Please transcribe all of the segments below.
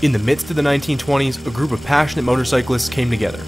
In the midst of the 1920s, a group of passionate motorcyclists came together.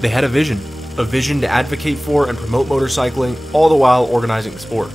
They had a vision, a vision to advocate for and promote motorcycling, all the while organizing the sport.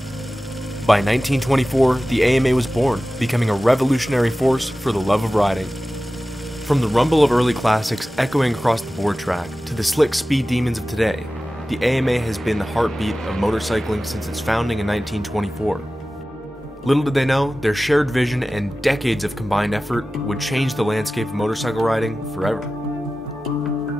By 1924, the AMA was born, becoming a revolutionary force for the love of riding. From the rumble of early classics echoing across the board track to the slick speed demons of today, the AMA has been the heartbeat of motorcycling since its founding in 1924. Little did they know, their shared vision and decades of combined effort would change the landscape of motorcycle riding forever.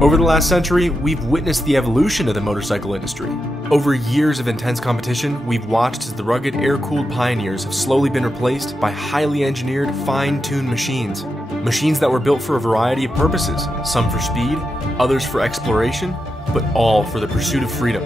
Over the last century, we've witnessed the evolution of the motorcycle industry. Over years of intense competition, we've watched as the rugged air cooled pioneers have slowly been replaced by highly engineered, fine tuned machines. Machines that were built for a variety of purposes, some for speed, others for exploration, but all for the pursuit of freedom.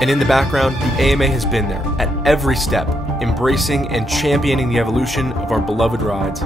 And in the background, the AMA has been there, at every step, embracing and championing the evolution of our beloved rides.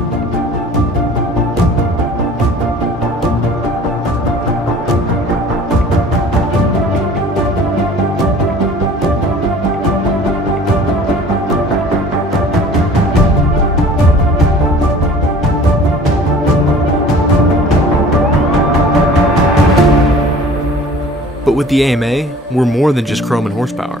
But with the AMA, we're more than just chrome and horsepower.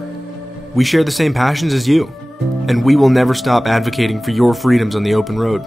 We share the same passions as you, and we will never stop advocating for your freedoms on the open road.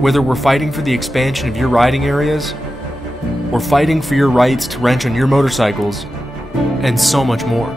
Whether we're fighting for the expansion of your riding areas, or fighting for your rights to wrench on your motorcycles, and so much more,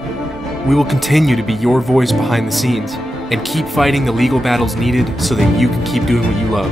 we will continue to be your voice behind the scenes and keep fighting the legal battles needed so that you can keep doing what you love.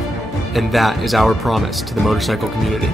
And that is our promise to the motorcycle community.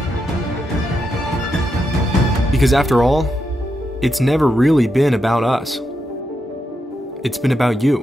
Because after all, it's never really been about us. It's been about you.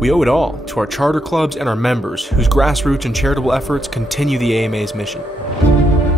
We owe it all to our charter clubs and our members, whose grassroots and charitable efforts continue the AMA's mission.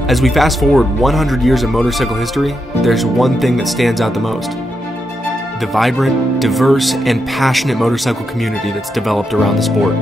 As we fast forward 100 years of motorcycle history, there's one thing that stands out the most the vibrant, diverse, and passionate motorcycle community that's developed around the sport.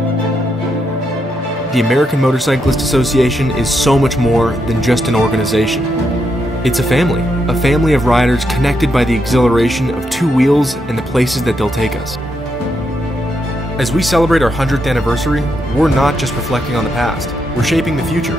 The American Motorcyclist Association is so much more than just an organization. It's a family, a family of riders connected by the exhilaration of two wheels and the places that they'll take us. As we celebrate our 100th anniversary, we're not just reflecting on the past, we're shaping the future.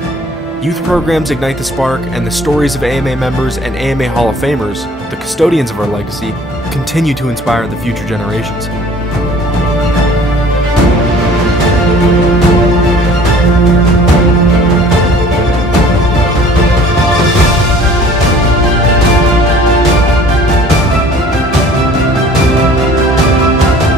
Youth programs ignite the spark, and the stories of AMA members and AMA Hall of Famers, the custodians of our legacy, continue to inspire the future generations.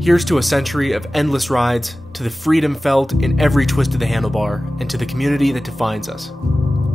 Here's to a century of endless rides, to the freedom felt in every twist of the handlebar, and to the community that defines us.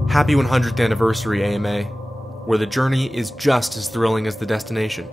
Happy 100th anniversary, AMA, where the journey is just as thrilling as the destination.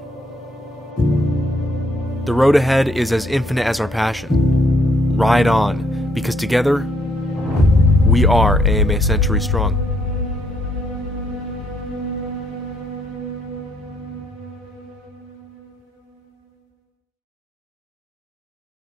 The road ahead is as infinite as our passion. Ride on, because together, we are AMA Century Strong.